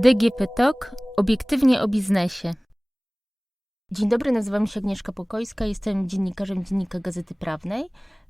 DGP Talk obiektywnie o biznesie. Dzień dobry, nazywam się Agnieszka Pokojska, jestem dziennikarzem Dziennika Gazety Prawnej.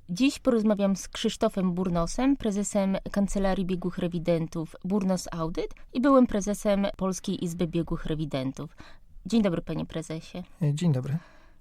Dziś porozmawiam z Krzysztofem Burnosem, prezesem Kancelarii Biegłych Rewidentów Burnos Audit i byłym prezesem Polskiej Izby Biegłych Rewidentów. Dzień dobry, panie prezesie. Dzień dobry.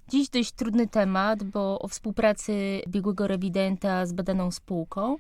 Dziś dość trudny temat, bo o współpracy biegłego rewidenta z badaną spółką.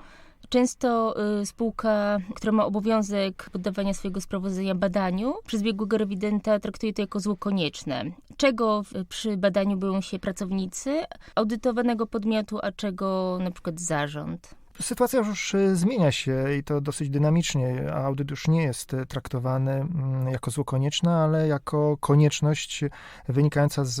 Często y, spółka, która ma obowiązek poddawania swojego sprawozdania badaniu, przez biegłego rewidenta traktuje to jako zło konieczne. Czego przy badaniu boją się pracownicy audytowanego podmiotu, a czego na przykład zarząd? Sytuacja już e, zmienia się i to dosyć dynamicznie. Audyt już nie jest e, traktowany mm, jako zło konieczne, ale jako konieczność wynikająca z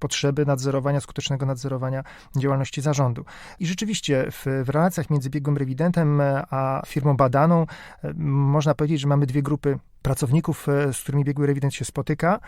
potrzeby nadzorowania, skutecznego nadzorowania działalności zarządu. I rzeczywiście w, w relacjach między biegłym rewidentem e, a firmą badaną można powiedzieć, że mamy dwie grupy pracowników, e, z którymi biegły rewident się spotyka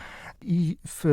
i w,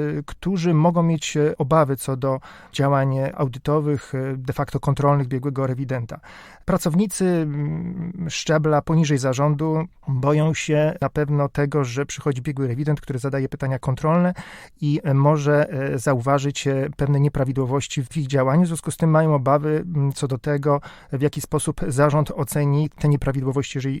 którzy mogą mieć e, obawy co do działań audytowych, e, de facto kontrolnych biegłego rewidenta. Pracownicy mm, szczebla poniżej zarządu boją się na pewno tego, że przychodzi biegły rewident, który zadaje pytania kontrolne i może zauważyć pewne nieprawidłowości w ich działaniu. W związku z tym mają obawy mm, co do tego, w jaki sposób zarząd oceni te nieprawidłowości, jeżeli,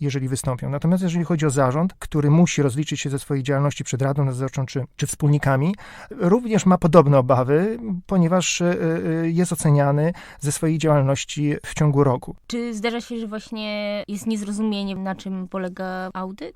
jeżeli wystąpią. Natomiast jeżeli chodzi o zarząd, który musi rozliczyć się ze swojej działalności przed Radą Nadzorczą czy, czy wspólnikami, również ma podobne obawy, ponieważ e, e, jest oceniany ze swojej działalności w ciągu roku. Czy zdarza się, że właśnie jest niezrozumienie, na czym polega audyt?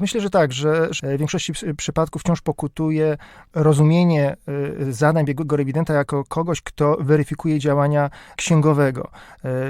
Myślę, że tak, że, w większości przypadków wciąż pokutuje rozumienie y, zadań biegłego rewidenta jako kogoś, kto weryfikuje działania księgowego.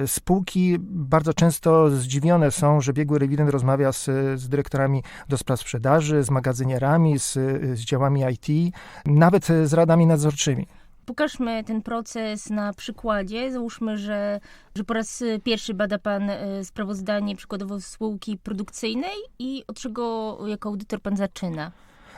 Y, spółki bardzo często zdziwione są, że biegły rewident rozmawia z, z dyrektorami do spraw sprzedaży, z magazynierami, z, z działami IT, nawet z radami nadzorczymi pokażmy ten proces na przykładzie. Załóżmy, że, że po raz pierwszy bada Pan e, sprawozdanie przykładowo spółki produkcyjnej i od czego jako audytor Pan zaczyna?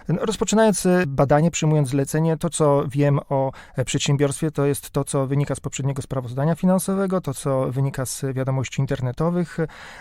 Rozpoczynając e, badanie, przyjmując zlecenie, to co wiem o e, przedsiębiorstwie, to jest to, co wynika z poprzedniego sprawozdania finansowego, to co wynika z wiadomości internetowych.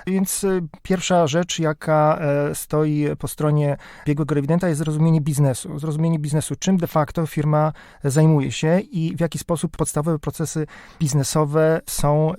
Więc e, pierwsza rzecz, jaka stoi po stronie biegłego rewidenta, jest zrozumienie biznesu. Zrozumienie biznesu, czym de facto firma zajmuje się i w jaki sposób podstawowe procesy biznesowe są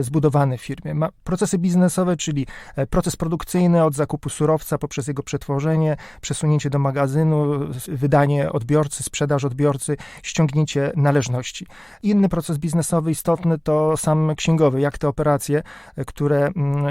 zbudowane w firmie. Ma procesy biznesowe, czyli proces produkcyjny od zakupu surowca poprzez jego przetworzenie, przesunięcie do magazynu, magazynu, wydanie odbiorcy, sprzedaż odbiorcy, ściągnięcie należności. Inny proces biznesowy istotny to sam księgowy, jak te operacje, które mm,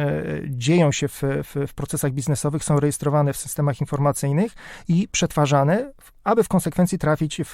dzieją się w, w, w procesach biznesowych, są rejestrowane w systemach informacyjnych i przetwarzane, aby w konsekwencji trafić w,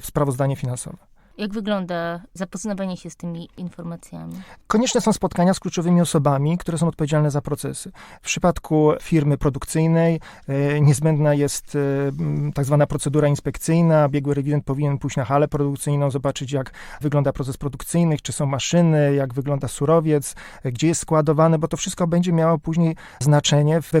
w sprawozdanie finansowe. Jak wygląda zapoznawanie się z tymi informacjami? Konieczne są spotkania z kluczowymi osobami, które są odpowiedzialne za procesy. W przypadku firmy produkcyjnej e, niezbędna jest e, tak zwana procedura inspekcyjna. Biegły rewident powinien pójść na halę produkcyjną, zobaczyć jak wygląda proces produkcyjny, czy są maszyny, jak wygląda surowiec, e, gdzie jest składowany, bo to wszystko będzie miało później znaczenie we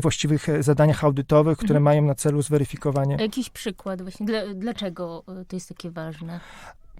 właściwych zadaniach audytowych, które mhm. mają na celu zweryfikowanie. Jakiś przykład właśnie, dlaczego to jest takie ważne?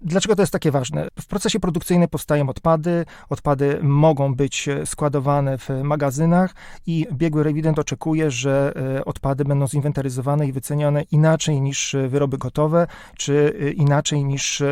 Dlaczego to jest takie ważne? W procesie produkcyjnym powstają odpady, odpady mogą być e, składowane w magazynach i biegły rewident oczekuje, że e, odpady będą zinwentaryzowane i wycenione inaczej niż e, wyroby gotowe, czy inaczej niż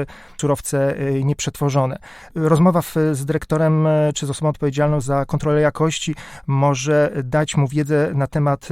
surowce nieprzetworzone. Rozmowa z dyrektorem czy z osobą odpowiedzialną za kontrolę jakości może dać mu wiedzę na temat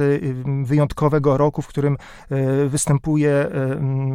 wyjątkowego roku, w którym występuje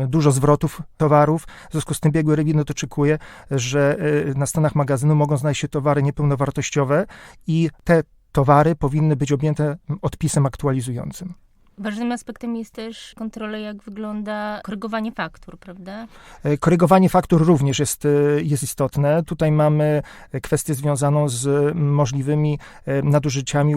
dużo zwrotów towarów. W związku z tym biegły rewident oczekuje, że e, na stanach magazynu mogą znaleźć się towary niepełnowartościowe i te towary powinny być objęte odpisem aktualizującym. Ważnym aspektem jest też kontrola, jak wygląda korygowanie faktur, prawda? E, korygowanie faktur również jest, e, jest istotne. Tutaj mamy kwestię związaną z możliwymi e, nadużyciami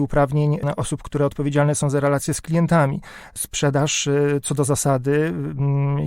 uprawnień osób, które odpowiedzialne są za relacje z klientami. Sprzedaż co do zasady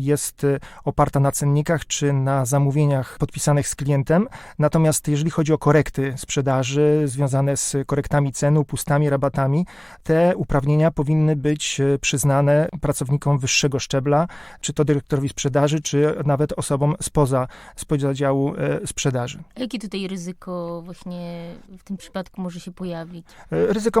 jest oparta na cennikach czy na zamówieniach podpisanych z klientem. Natomiast jeżeli chodzi o korekty sprzedaży związane z korektami ceny, upustami, rabatami, te uprawnienia powinny być być przyznane pracownikom wyższego szczebla, czy to dyrektorowi sprzedaży, czy nawet osobom spoza, spoza działu sprzedaży. A jakie tutaj ryzyko właśnie w tym przypadku może się pojawić? Ryzyko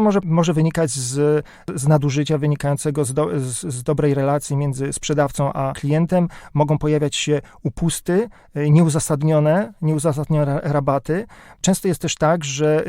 może, może wynikać z, z nadużycia wynikającego z, do, z, z dobrej relacji między sprzedawcą a klientem. Mogą pojawiać się upusty, nieuzasadnione, nieuzasadnione rabaty. Często jest też tak, że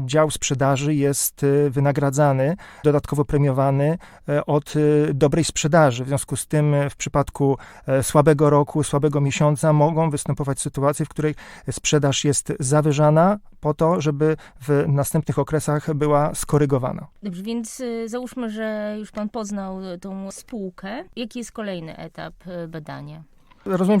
dział sprzedaży jest wynagradzany, dodatkowo premiowany od dobrej sprzedaży. W związku z tym w przypadku słabego roku, słabego miesiąca mogą występować sytuacje, w której sprzedaż jest zawyżana po to, żeby w następnych okresach była skorygowana. Dobrze, więc załóżmy, że już pan poznał tą spółkę. Jaki jest kolejny etap badania? Rozumiem,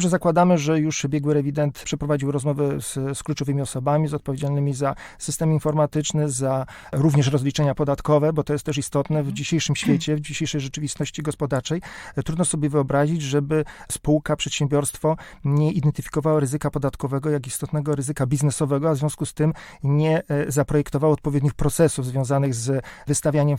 że zakładamy, że już biegły rewident przeprowadził rozmowy z, z, kluczowymi osobami, z odpowiedzialnymi za system informatyczny, za również rozliczenia podatkowe, bo to jest też istotne w dzisiejszym świecie, w dzisiejszej rzeczywistości gospodarczej. Trudno sobie wyobrazić, żeby spółka, przedsiębiorstwo nie identyfikowało ryzyka podatkowego jak istotnego ryzyka biznesowego, a w związku z tym nie e, zaprojektowało odpowiednich procesów związanych z wystawianiem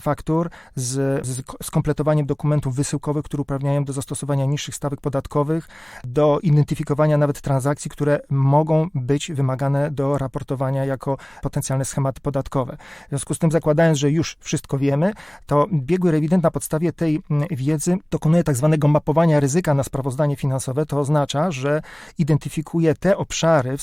faktur, z, z skompletowaniem dokumentów wysyłkowych, które uprawniają do zastosowania niższych stawek podatkowych, do identyfikowania nawet transakcji, które mogą być wymagane do raportowania jako potencjalne schematy podatkowe. W związku z tym, zakładając, że już wszystko wiemy, to biegły rewident na podstawie tej mm, wiedzy dokonuje tak zwanego mapowania ryzyka na sprawozdanie finansowe. To oznacza, że identyfikuje te obszary w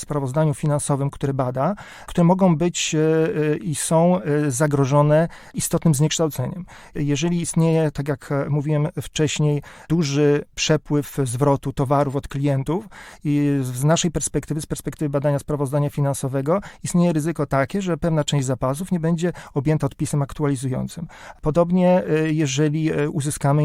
sprawozdaniu finansowym, które bada, które mogą być e, e, i są e, zagrożone istotnym zniekształceniem. Jeżeli istnieje, tak jak mówiłem wcześniej, duży przepływ zwrotu towaru, od klientów i z naszej perspektywy, z perspektywy badania sprawozdania finansowego, istnieje ryzyko takie, że pewna część zapasów nie będzie objęta odpisem aktualizującym. Podobnie, e, jeżeli e, uzyskamy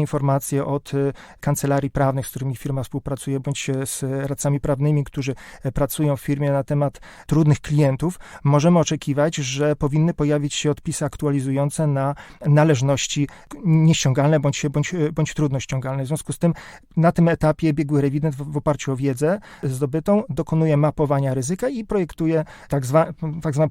informacje od e, kancelarii prawnych, z którymi firma współpracuje, bądź z radcami prawnymi, którzy pracują w firmie na temat trudnych klientów, możemy oczekiwać, że powinny pojawić się odpisy aktualizujące na należności nieściągalne bądź, bądź, bądź trudno ściągalne. W związku z tym na tym etapie biegły rewident w, w oparciu o wiedzę zdobytą dokonuje mapowania ryzyka i projektuje tak zwane, tak zwane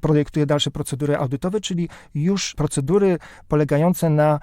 projektuje dalsze procedury audytowe, czyli już procedury polegające na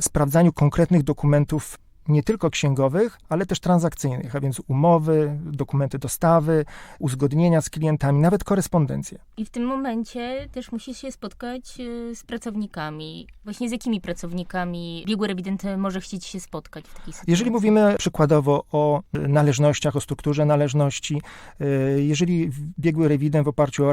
sprawdzaniu konkretnych dokumentów nie tylko księgowych, ale też transakcyjnych, a więc umowy, dokumenty dostawy, uzgodnienia z klientami, nawet korespondencję. I w tym momencie też musi się spotkać y, z pracownikami. Właśnie z jakimi pracownikami biegły rewident może chcieć się spotkać w takiej sytuacji? Jeżeli mówimy przykładowo o należnościach, o strukturze należności, y, jeżeli biegły rewident w oparciu o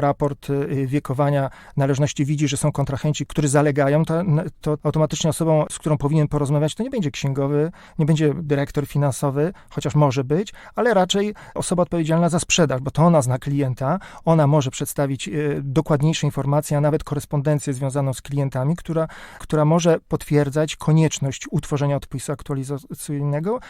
raport y, wiekowania należności widzi, że są kontrahenci, którzy zalegają, to, to automatycznie osobą, z którą powinien porozmawiać, to nie będzie księgowy, nie będzie dyrektor finansowy, chociaż może być, ale raczej osoba odpowiedzialna za sprzedaż, bo to ona zna klienta, ona może przedstawić y, dokładniejsze informacje, a nawet korespondencję związaną z klientami, która, która może potwierdzać konieczność utworzenia odpisu aktualizacyjnego,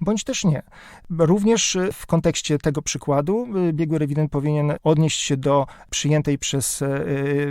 bądź też nie. Również y, w kontekście tego przykładu y, biegły rewident powinien odnieść się do przyjętej przez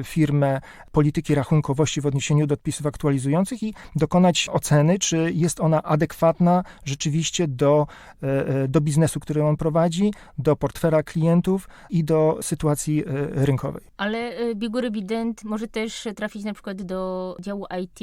firmę polityki rachunkowości w odniesieniu do odpisów aktualizujących i dokonać oceny, czy jest ona adekwatna rzeczywiście do, e, e, do biznesu, który on prowadzi, do portfela klientów i do sytuacji e, rynkowej. Ale biegły rewident może też trafić na przykład do działu IT,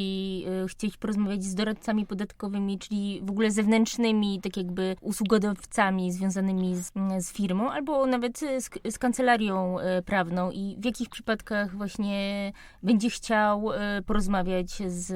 chcieć porozmawiać z doradcami podatkowymi, czyli w ogóle zewnętrznymi, tak jakby usługodawcami związanymi z, z firmą, albo nawet z, z kancelarią prawną i w jakich przypadkach właśnie będzie chciał porozmawiać z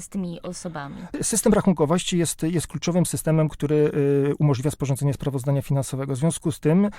z tymi osobami. System rachunkowości jest, jest kluczowym systemem, który e, umożliwia sporządzenie sprawozdania finansowego. W związku z tym e,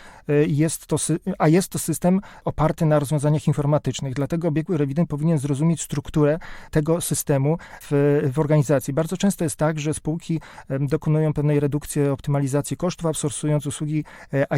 jest to, a jest to system oparty na rozwiązaniach informatycznych. Dlatego biegły rewident powinien zrozumieć strukturę tego systemu w, w organizacji. Bardzo często jest tak, że spółki dokonują pewnej redukcji, optymalizacji kosztów, absorsując usługi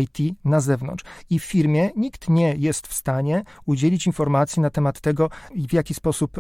IT na zewnątrz. I w firmie nikt nie jest w stanie udzielić informacji na temat tego, w jaki sposób,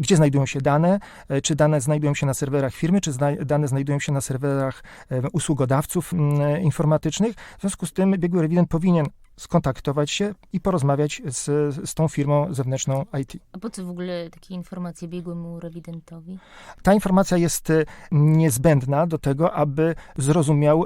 gdzie znajdują się dane, E, czy dane znajdują się na serwerach firmy, czy dane znajdują się na serwerach e, usługodawców mm, informatycznych. W związku z tym biegły rewident powinien skontaktować się i porozmawiać z, z tą firmą zewnętrzną IT. A po co w ogóle takie informacje biegłemu rewidentowi? Ta informacja jest e, niezbędna do tego, aby zrozumiał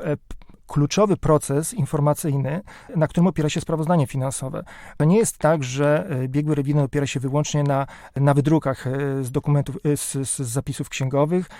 kluczowy proces informacyjny, na którym opiera się sprawozdanie finansowe. To nie jest tak, że biegły rewident opiera się wyłącznie na, na wydrukach z dokumentów, z, z zapisów księgowych.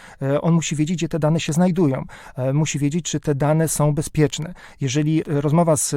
On musi wiedzieć, gdzie te dane się znajdują. Musi wiedzieć, czy te dane są bezpieczne. Jeżeli rozmowa z,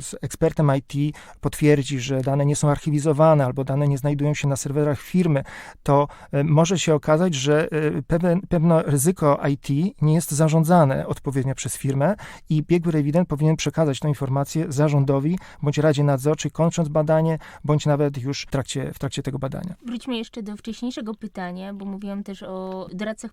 z ekspertem IT potwierdzi, że dane nie są archiwizowane albo dane nie znajdują się na serwerach firmy, to może się okazać, że pewne, pewne ryzyko IT nie jest zarządzane odpowiednio przez firmę i biegły rewident powinien przekazać tę informację zarządowi bądź Radzie Nadzorczej, kończąc badanie, bądź nawet już w trakcie, w trakcie tego badania. Wróćmy jeszcze do wcześniejszego pytania, bo mówiłam też o doradcach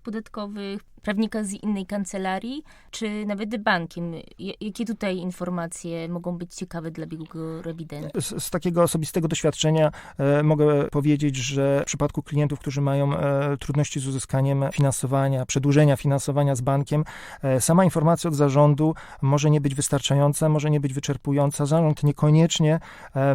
podatkowych, prawnika z innej kancelarii, czy nawet bankiem. Jakie tutaj informacje mogą być ciekawe dla biegłego rewidenta? Z, z takiego osobistego doświadczenia e, mogę powiedzieć, że w przypadku klientów, którzy mają e, trudności z uzyskaniem finansowania, przedłużenia finansowania z bankiem, e, sama informacja od zarządu może nie być wystarczająca, może nie być wyczerpująca. Zarząd niekoniecznie e,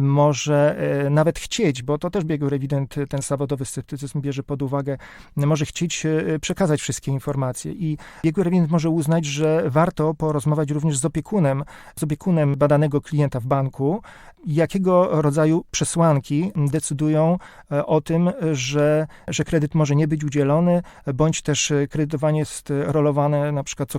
może e, nawet chcieć, bo to też biegły rewident ten zawodowy sceptycyzm bierze pod uwagę, może chcieć przekazać wszystkie informacje i biegły rewident może uznać, że warto porozmawiać również z opiekunem, z opiekunem badanego klienta w banku, jakiego rodzaju przesłanki decydują o tym, że, że kredyt może nie być udzielony, bądź też kredytowanie jest rolowane na przykład co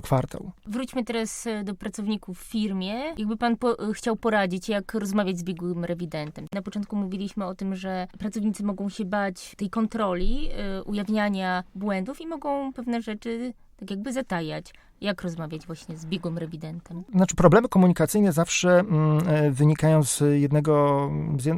kwartał. Wróćmy teraz e, do pracowników w firmie. Jakby pan po, e, chciał poradzić, jak rozmawiać z biegłym rewidentem. Na początku mówiliśmy o tym, że pracownicy mogą się bać tej kontroli, y, ujawniania błędów i mogą pewne rzeczy tak jakby zatajać. Jak rozmawiać właśnie z biegłym rewidentem? Znaczy, problemy komunikacyjne zawsze mm, e, wynikają z jednego,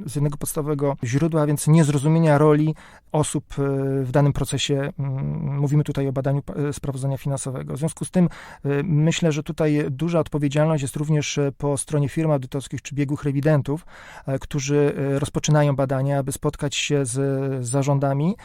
z jednego podstawowego źródła, a więc niezrozumienia roli osób e, w danym procesie. Mm, mówimy tutaj o badaniu e, sprawozdania finansowego. W związku z tym myślę, że tutaj duża odpowiedzialność jest również po stronie firm audytorskich czy biegłych rewidentów, którzy rozpoczynają badania, aby spotkać się z zarządami,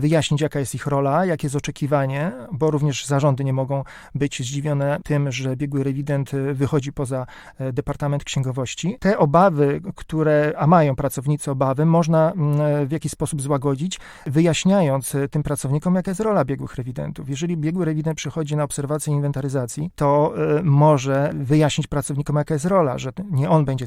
wyjaśnić, jaka jest ich rola, jakie jest oczekiwanie, bo również zarządy nie mogą być być zdziwione tym, że biegły rewident e, wychodzi poza e, Departament Księgowości. Te obawy, które, a mają pracownicy obawy, można e, w jakiś sposób złagodzić, wyjaśniając tym pracownikom, jaka jest rola biegłych rewidentów. Jeżeli biegły rewident przychodzi na obserwację inwentaryzacji, to może wyjaśnić pracownikom, jaka jest rola, że nie on będzie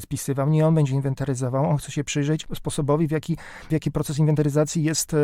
spisywał, nie on będzie inwentaryzował, on chce się przyjrzeć sposobowi, w jaki, w jaki proces inwentaryzacji jest,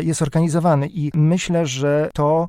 jest organizowany. I myślę, że to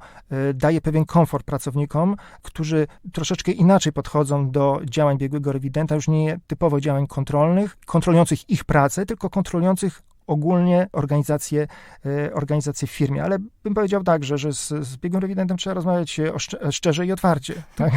daje pewien komfort pracownikom, którzy troszeczkę inaczej podchodzą do działań biegłego rewidenta, już nie typowo działań kontrolnych, kontrolujących ich pracę, tylko kontrolujących ogólnie organizację, e, organizację w firmie. Ale bym powiedział tak, że, że z, z biegłym rewidentem trzeba rozmawiać szczerze i otwarcie. Tak?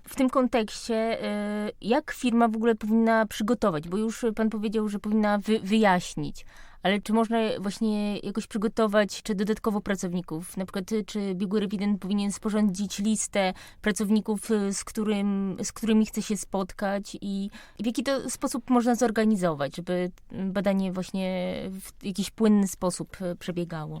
W tym kontekście, e, jak firma w ogóle powinna przygotować? Bo już pan powiedział, że powinna wy, wyjaśnić ale czy można właśnie jakoś przygotować, czy dodatkowo pracowników? Na przykład, czy biegły rewident powinien sporządzić listę pracowników, y, z, którym, z którymi chce się spotkać i, w jaki to sposób można zorganizować, żeby badanie właśnie w jakiś płynny sposób y, przebiegało?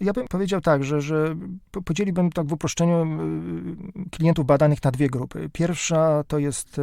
Ja bym powiedział tak, że, że podzieliłbym tak w uproszczeniu y, klientów badanych na dwie grupy. Pierwsza to jest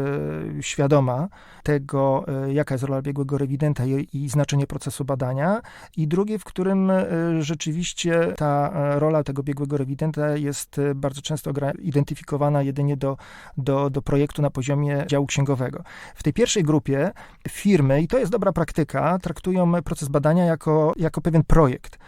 świadoma tego, jaka jest rola biegłego rewidenta i, i znaczenie procesu badania i drugie, w którym e, rzeczywiście ta e, rola tego biegłego rewidenta jest e, bardzo często identyfikowana jedynie do, do, do projektu na poziomie działu księgowego. W tej pierwszej grupie firmy, i to jest dobra praktyka, traktują proces badania jako, jako pewien projekt.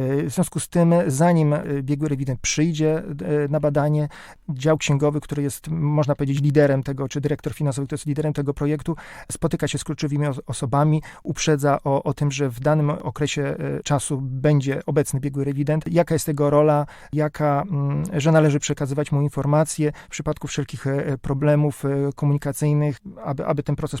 W związku z tym, zanim biegły rewident przyjdzie na badanie, dział księgowy, który jest, można powiedzieć, liderem tego, czy dyrektor finansowy, który jest liderem tego projektu, spotyka się z kluczowymi osobami, uprzedza o, o tym, że w danym okresie e, czasu będzie obecny biegły rewident, jaka jest jego rola, jaka, mm, że należy przekazywać mu informacje w przypadku wszelkich e, problemów e, komunikacyjnych, aby, aby ten proces,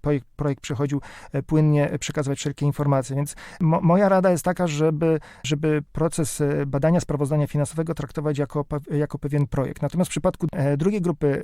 projekt, projekt przechodził płynnie, przekazywać wszelkie informacje. Więc mo, moja rada jest taka, żeby, żeby proces badania sprawozdania finansowego traktować jako, jako pewien projekt. Natomiast w przypadku drugiej grupy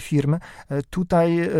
firm, tutaj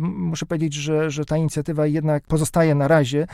muszę powiedzieć, że, że ta inicjatywa jednak pozostaje na razie,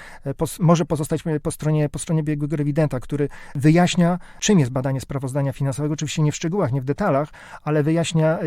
może pozostać po stronie, po stronie biegłego rewidenta, który wyjaśnia, czym jest badanie sprawozdania finansowego, oczywiście nie w szczegółach, nie w detalach, ale wyjaśnia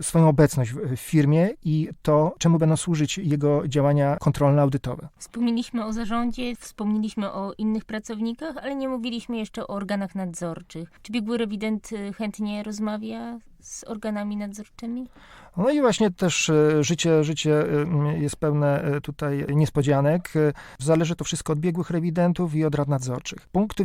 swoją obecność w firmie i to, czemu będą służyć jego działania kontrolno-audytowe. Wspomnieliśmy o zarządzie, wspomnieliśmy o innych pracownikach, ale nie mówiliśmy jeszcze o organach nadzorczych. Czy biegły rewident y, chętnie rozmawia z organami nadzorczymi? No i właśnie też e, życie, życie e, jest pełne e, tutaj niespodzianek. Zależy to wszystko od biegłych rewidentów i od rad nadzorczych. Z punktu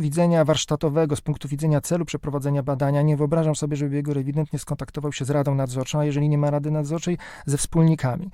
widzenia warsztatowego, z punktu widzenia celu przeprowadzenia badania, nie wyobrażam sobie, żeby biegły rewident nie skontaktował się z radą nadzorczą, a jeżeli nie ma rady nadzorczej, ze wspólnikami.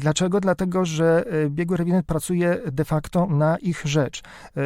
Dlaczego? Dlatego, że biegły rewident pracuje de facto na ich rzecz.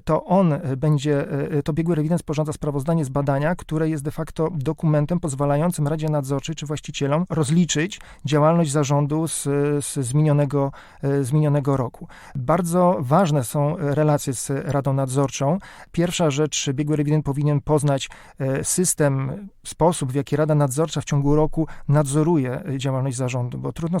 To on będzie, to biegły rewident sporządza sprawozdanie z badania, które jest de facto dokumentem pozwalającym Radzie Nadzorczej czy właścicielom rozliczyć działalność zarządu z, z, z, minionego, z minionego roku. Bardzo ważne są relacje z Radą Nadzorczą. Pierwsza rzecz, biegły rewident powinien poznać e, system, sposób, w jaki Rada Nadzorcza w ciągu roku nadzoruje działalność zarządu, bo trudno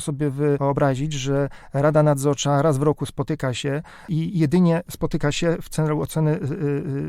sobie wyobrazić, że Rada Nadzorcza raz w roku spotyka się i jedynie spotyka się w celu oceny e,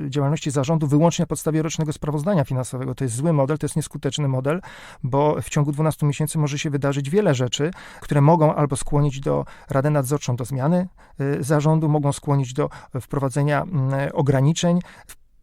e, działalności zarządu wyłącznie na podstawie rocznego sprawozdania finansowego. To jest zły model, to jest nieskuteczny model, bo w ciągu 12 miesięcy może się wydarzyć wiele rzeczy, które mogą albo skłonić do Radę Nadzorczą do zmiany y, zarządu, mogą skłonić do wprowadzenia mm, ograniczeń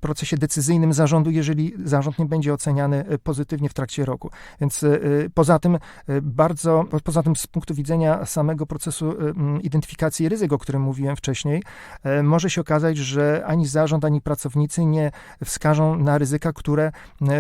procesie decyzyjnym zarządu, jeżeli zarząd nie będzie oceniany e, pozytywnie w trakcie roku. Więc e, poza tym e, bardzo, poza tym z punktu widzenia samego procesu identyfikacji ryzyk, o którym mówiłem wcześniej, może się okazać, że ani zarząd, ani pracownicy nie wskażą na ryzyka, które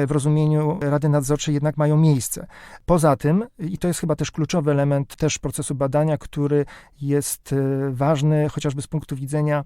w rozumieniu Rady Nadzorczej jednak mają miejsce. Poza tym, i to jest chyba też kluczowy element też procesu badania, który jest ważny chociażby z punktu widzenia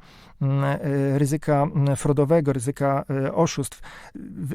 ryzyka frodowego, ryzyka ryzyka e, oszustw.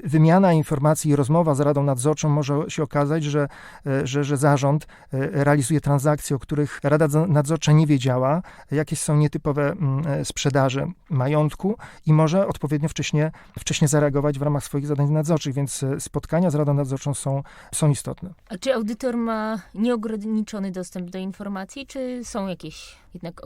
Wymiana informacji i rozmowa z Radą Nadzorczą może się okazać, że, e, że, że zarząd e, realizuje transakcje, o których Rada Nadzorcza nie wiedziała, jakieś są nietypowe mm, sprzedaże majątku i może odpowiednio wcześnie, wcześnie zareagować w ramach swoich zadań nadzorczych, więc spotkania z Radą Nadzorczą są, są istotne. A czy audytor ma nieograniczony dostęp do informacji, czy są jakieś jednak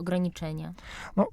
ograniczenia? No,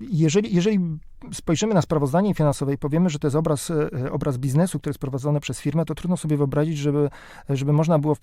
jeżeli, jeżeli spojrzymy na sprawozdanie finansowe i powiemy, że to jest obraz, e, obraz biznesu, który jest prowadzony przez firmę, to trudno sobie wyobrazić, żeby, żeby można było e,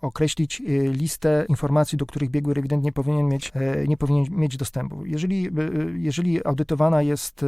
określić e, listę informacji, do których biegły rewident nie powinien mieć, nie powinien mieć dostępu. Jeżeli, jeżeli audytowana jest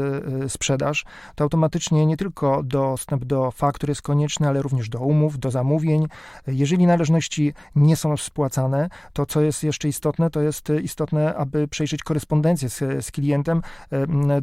sprzedaż, to automatycznie nie tylko dostęp do faktur jest konieczny, ale również do umów, do zamówień. Jeżeli należności nie są spłacane, to co jest jeszcze istotne, to jest istotne, aby przejrzeć korespondencję z, z klientem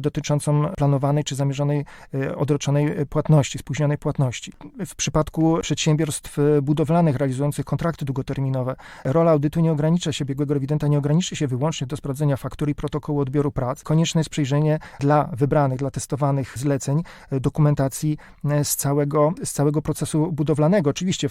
dotyczącą planowanej czy zamierzonej e, odroczonej płatności, spóźnionej płatności. W przypadku przedsiębiorstw budowlanych realizujących kontrakty długoterminowe, rola audytu nie ogranicza się, biegłego rewidenta nie ogranicza się wyłącznie do sprawdzenia faktury i protokołu odbioru prac. Konieczne jest przejrzenie dla wybranych, dla testowanych zleceń e, dokumentacji e, z całego, z całego procesu budowlanego. Oczywiście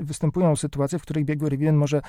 występują sytuacje, w których biegły rewident może,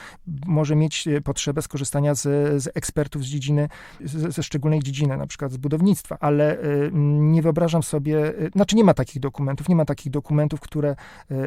może mieć potrzebę skorzystania z, z ekspertów z dziedziny, ze szczególnej dziedziny, na przykład z budownictwa, ale Y, nie wyobrażam sobie, y, znaczy nie ma takich dokumentów, nie ma takich dokumentów, które,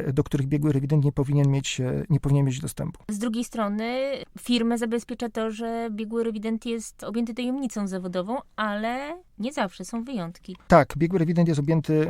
y, do których biegły rewident nie powinien mieć, nie powinien mieć dostępu. Z drugiej strony firmę zabezpiecza to, że biegły rewident jest objęty tajemnicą zawodową, ale nie zawsze, są wyjątki. Tak, biegły rewident jest objęty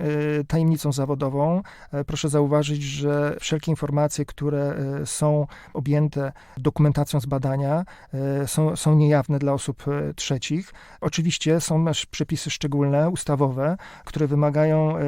tajemnicą zawodową. E, proszę zauważyć, że wszelkie informacje, które e, są objęte dokumentacją z badania, e, są, są niejawne dla osób trzecich. Oczywiście są też przepisy szczególne, ustawowe, które wymagają e,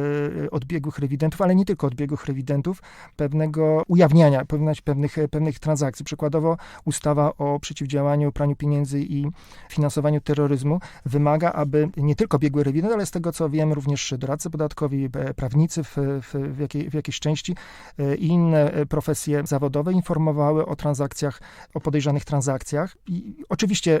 od biegłych rewidentów, ale nie tylko od biegłych rewidentów, pewnego ujawniania pewnych, pewnych transakcji. Przykładowo ustawa o przeciwdziałaniu praniu pieniędzy i finansowaniu terroryzmu wymaga, aby nie tylko biegły rewident, ale z tego co wiem również doradcy podatkowi, e, prawnicy w, w, w, jakiej, w jakiejś części e, i inne profesje zawodowe informowały o transakcjach, o podejrzanych transakcjach. I oczywiście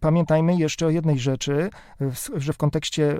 pamiętajmy jeszcze o jednej rzeczy, że w kontekście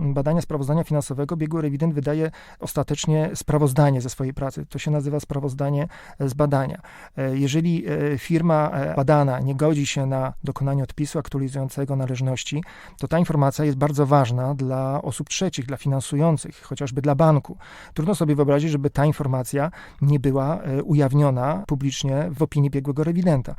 badania sprawozdania finansowego biegły rewident wydaje ostatecznie sprawozdanie ze swojej pracy. To się nazywa sprawozdanie z badania. E, jeżeli e, firma e, badana nie godzi się na dokonanie odpisu aktualizującego należności, to ta informacja jest bardzo ważna dla osób trzecich, dla finansujących, chociażby dla banku. Trudno sobie wyobrazić, żeby ta informacja nie była ujawniona publicznie w opinii biegłego rewidenta.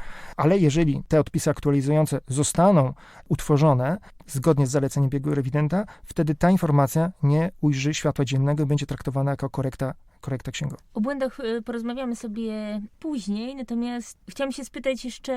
Ale jeżeli te odpisy aktualizujące zostaną utworzone zgodnie z zaleceniem biegłego rewidenta, wtedy ta informacja nie ujrzy światła dziennego i będzie traktowana jako korekta korekta księgowa. O błędach porozmawiamy sobie później, natomiast chciałam się spytać jeszcze,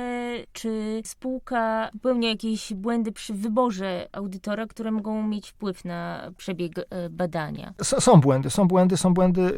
czy spółka popełnia jakieś błędy przy wyborze audytora, które mogą mieć wpływ na przebieg badania? są błędy, są błędy, są błędy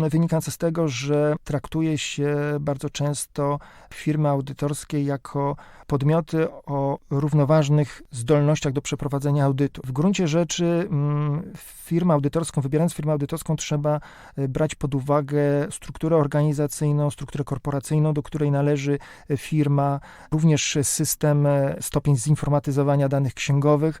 wynikające z tego, że traktuje się bardzo często firmy audytorskie jako podmioty o równoważnych zdolnościach do przeprowadzenia audytu. W gruncie rzeczy mm, firmę audytorską, wybierając firmę audytorską, trzeba e, brać pod uwagę strukturę organizacyjną, strukturę korporacyjną, do której należy e, firma, również system, e, stopień zinformatyzowania danych księgowych,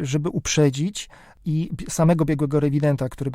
żeby uprzedzić i samego biegłego rewidenta, który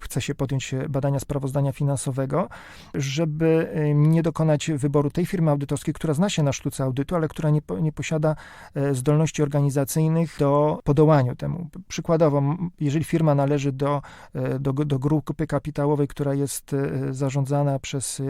chce się podjąć badania sprawozdania finansowego, żeby nie dokonać wyboru tej firmy audytorskiej, która zna się na sztuce audytu, ale która nie, nie posiada e, zdolności organizacyjnych do podołania temu. Przykładowo, jeżeli firma należy do, e, do, do grupy kapitałowej, która jest e, zarządzana przez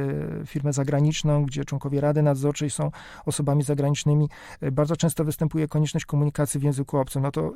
firmę zagraniczną, gdzie członkowie Rady Nadzorczej są osobami zagranicznymi, bardzo często występuje konieczność komunikacji w języku obcym. No to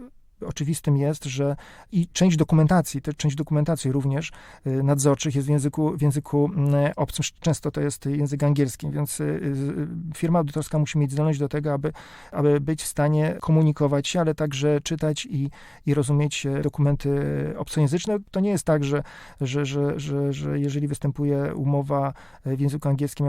oczywistym jest, że i część dokumentacji, te część dokumentacji również y, nadzorczych jest w języku, w języku mm, obcym, często to jest język angielski, więc y, y, firma audytorska musi mieć zdolność do tego, aby, aby być w stanie komunikować się, ale także czytać i, i rozumieć dokumenty obcojęzyczne. To nie jest tak, że, że, że, że, że jeżeli występuje umowa w języku angielskim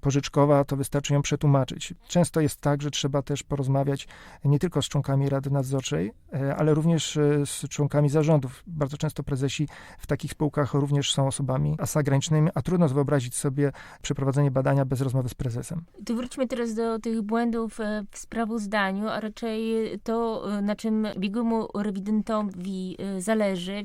pożyczkowa, to wystarczy ją przetłumaczyć. Często jest tak, że trzeba też porozmawiać nie tylko z członkami Rady Nadzorczej, ale również e, z członkami zarządów. Bardzo często prezesi w takich spółkach również są osobami zagranicznymi, a trudno wyobrazić sobie przeprowadzenie badania bez rozmowy z prezesem. Tu wróćmy teraz do tych błędów e, w sprawozdaniu, a raczej to, na czym biegłemu rewidentowi zależy.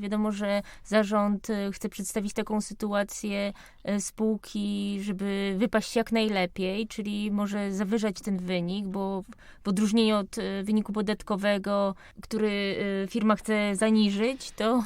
Wiadomo, że zarząd chce przedstawić taką sytuację spółki, żeby wypaść jak najlepiej, czyli może zawyżać ten wynik, bo w odróżnieniu od wyniku podatkowego, który Y, firma chce zaniżyć, to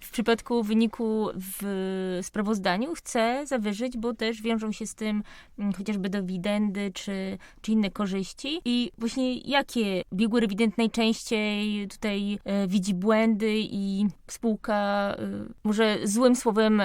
w przypadku wyniku w sprawozdaniu chce zawyżyć, bo też wiążą się z tym mm, chociażby dywidendy czy, czy inne korzyści. I właśnie jakie biegły rewident najczęściej tutaj y, widzi błędy i spółka y, może złym słowem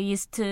jest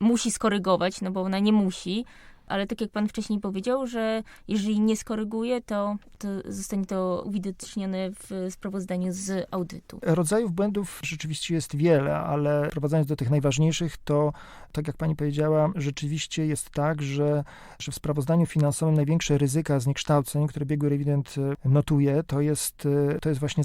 musi skorygować, no bo ona nie musi, ale tak jak pan wcześniej powiedział, że jeżeli nie skoryguje, to, to zostanie to uwidocznione w sprawozdaniu z audytu. Rodzajów błędów rzeczywiście jest wiele, ale prowadzając do tych najważniejszych, to tak jak pani powiedziała, rzeczywiście jest tak, że, że w sprawozdaniu finansowym największe ryzyka zniekształceń, które biegły rewident e, notuje, to jest, e, to jest właśnie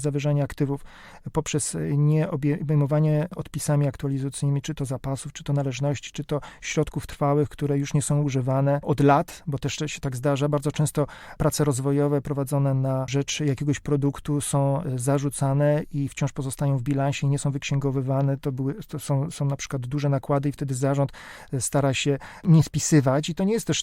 zawyżanie aktywów poprzez nieobejmowanie odpisami aktualizacyjnymi, czy to zapasów, czy to należności, czy to środków trwałych, które już nie są używane, od lat, bo też się tak zdarza. Bardzo często prace rozwojowe prowadzone na rzecz jakiegoś produktu są e, zarzucane i wciąż pozostają w bilansie i nie są wyksięgowywane. To, były, to są, są na przykład duże nakłady i wtedy zarząd e, stara się nie spisywać. I to nie jest też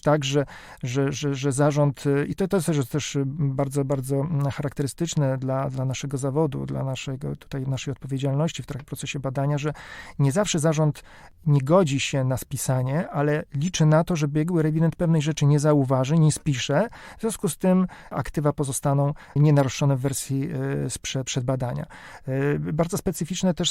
tak, że, że, że, że zarząd, e, i to, to jest też bardzo, bardzo mm, charakterystyczne dla, dla naszego zawodu, dla naszego, tutaj naszej odpowiedzialności w trakcie procesie badania, że nie zawsze zarząd nie godzi się na spisanie, ale liczy na to, że biegły rewident klient pewnej rzeczy nie zauważy, nie spisze, w związku z tym aktywa pozostaną nienaruszone w wersji e, sprzed, przed badania. E, bardzo specyficzne też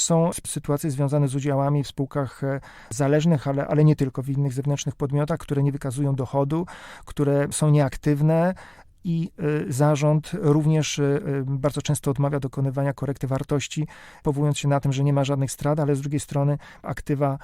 są sytuacje związane z udziałami w spółkach e, zależnych, ale, ale nie tylko w innych zewnętrznych podmiotach, które nie wykazują dochodu, które są nieaktywne, i y, zarząd również y, y, bardzo często odmawia dokonywania korekty wartości, powołując się na tym, że nie ma żadnych strat, ale z drugiej strony aktywa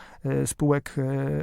spółek,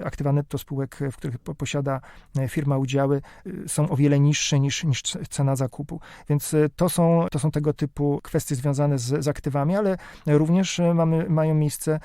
aktywa netto spółek, w których posiada firma udziały, są o wiele niższe niż, niż cena zakupu. Więc to są, to są tego typu kwestie związane z, z aktywami, ale również mamy, mają miejsce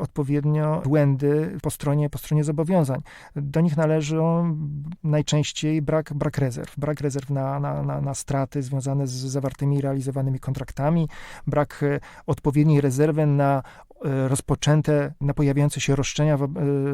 odpowiednio błędy po stronie, po stronie zobowiązań. Do nich należą najczęściej brak, brak rezerw, brak rezerw na na, na, na, straty związane z zawartymi realizowanymi kontraktami, brak e, odpowiedniej rezerwy na e, rozpoczęte, na pojawiające się roszczenia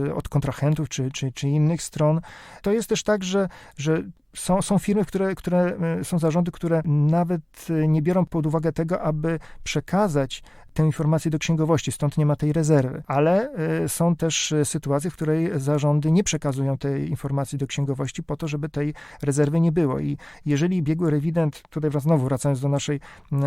e, od kontrahentów czy, czy, czy innych stron. To jest też tak, że, że są, są firmy, które, które, są zarządy, które nawet nie biorą pod uwagę tego, aby przekazać tę informację do księgowości, stąd nie ma tej rezerwy. Ale e, są też e, sytuacje, w której zarządy nie przekazują tej informacji do księgowości po to, żeby tej rezerwy nie było. I jeżeli biegły rewident, tutaj znowu wracając do naszej,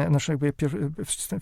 naszego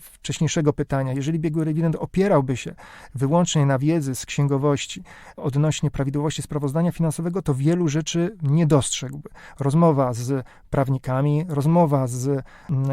wcześniejszego pytania, jeżeli biegły rewident opierałby się wyłącznie na wiedzy z księgowości odnośnie prawidłowości sprawozdania finansowego, to wielu rzeczy nie dostrzegłby. Rozmowa z prawnikami, rozmowa z,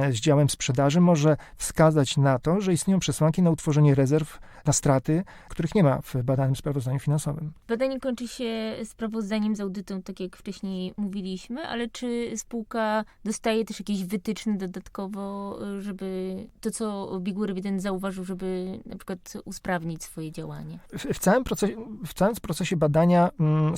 z działem sprzedaży może wskazać na to, że istnieją przesłanki na utworzenie rezerw na straty, których nie ma w badanym sprawozdaniu finansowym. Badanie kończy się sprawozdaniem z audytą, tak jak wcześniej mówiliśmy, ale czy spółka dostaje też jakieś wytyczne dodatkowo, żeby to, co biegły rewident zauważył, żeby na przykład usprawnić swoje działanie? W, w całym, procesie, w całym procesie badania m, mm,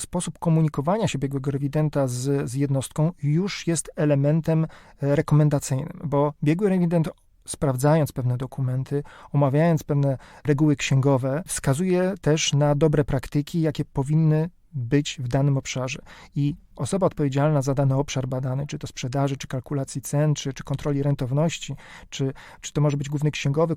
sposób komunikowania się biegłego rewidenta z, z jednostką już jest elementem e, rekomendacyjnym, bo biegły rewident sprawdzając pewne dokumenty, omawiając pewne reguły księgowe, wskazuje też na dobre praktyki, jakie powinny być w danym obszarze. I osoba odpowiedzialna za dany obszar badany, czy to sprzedaży, czy kalkulacji cen, czy, czy kontroli rentowności, czy, czy to może być główny księgowy,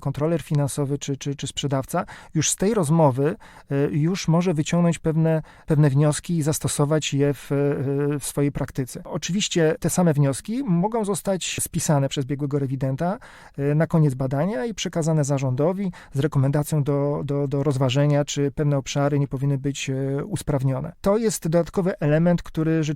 kontroler finansowy, czy, czy, czy sprzedawca, już z tej rozmowy y, już może wyciągnąć pewne, pewne wnioski i zastosować je w, y, w swojej praktyce. Oczywiście te same wnioski mogą zostać spisane przez biegłego rewidenta y, na koniec badania i przekazane zarządowi z rekomendacją do, do, do rozważenia, czy pewne obszary nie powinny być usprawnione. To jest dodatkowy element, który rzeczywiście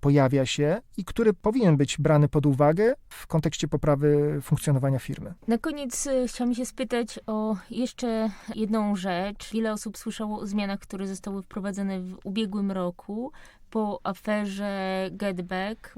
pojawia się i który powinien być brany pod uwagę w kontekście poprawy funkcjonowania firmy. Na koniec e, chciałam się spytać o jeszcze jedną rzecz. Wiele osób słyszało o zmianach, które zostały wprowadzone w ubiegłym roku po aferze Getback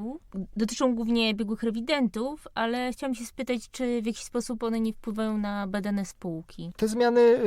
dotyczą głównie biegłych rewidentów, ale chciałam się spytać, czy w jakiś sposób one nie wpływają na badane spółki? Te zmiany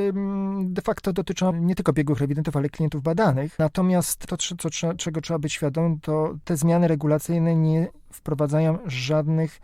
de facto dotyczą nie tylko biegłych rewidentów, ale klientów badanych. Natomiast to, co, czego trzeba być świadom, to te zmiany regulacyjne nie wprowadzają żadnych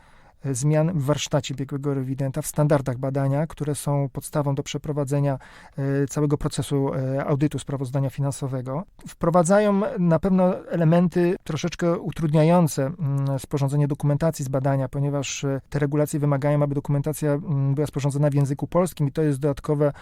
zmian w warsztacie biegłego rewidenta, w standardach badania, które są podstawą do przeprowadzenia e, całego procesu e, audytu sprawozdania finansowego. Wprowadzają na pewno elementy troszeczkę utrudniające mm, sporządzenie dokumentacji z badania, ponieważ e, te regulacje wymagają, aby dokumentacja mm, była sporządzona w języku polskim i to jest dodatkowe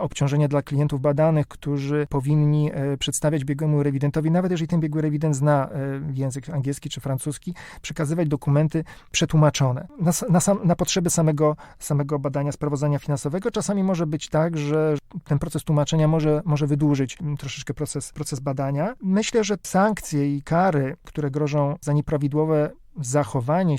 obciążenie dla klientów badanych, którzy powinni przedstawiać biegłemu rewidentowi, nawet jeżeli ten biegły rewident zna język angielski czy francuski, przekazywać dokumenty przetłumaczone na, na, sam, na potrzeby samego, samego badania sprawozdania finansowego. Czasami może być tak, że ten proces tłumaczenia może, może wydłużyć troszeczkę proces, proces badania. Myślę, że sankcje i kary, które grożą za nieprawidłowe zachowanie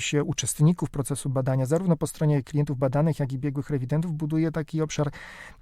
się uczestników procesu badania, zarówno po stronie klientów badanych, jak i biegłych rewidentów, buduje taki obszar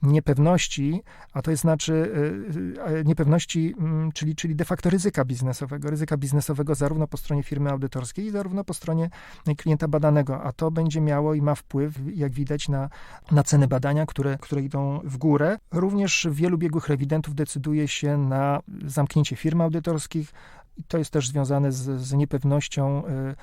niepewności, a to znaczy y, y, niepewności, mm, czyli, czyli de facto ryzyka biznesowego. Ryzyka biznesowego zarówno po stronie firmy audytorskiej, zarówno po stronie klienta badanego, a to będzie miało i ma wpływ, jak widać, na, na ceny badania, które, które idą w górę. Również wielu biegłych rewidentów decyduje się na zamknięcie firm audytorskich, i to jest też związane z, z niepewnością y,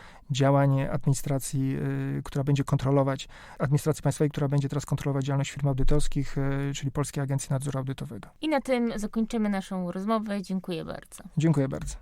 działań administracji, y, która będzie kontrolować, administracji państwowej, która będzie teraz kontrolować działalność firm audytorskich, y, czyli Polskiej Agencji Nadzoru Audytowego. I na tym zakończymy naszą rozmowę. Dziękuję bardzo. Dziękuję bardzo.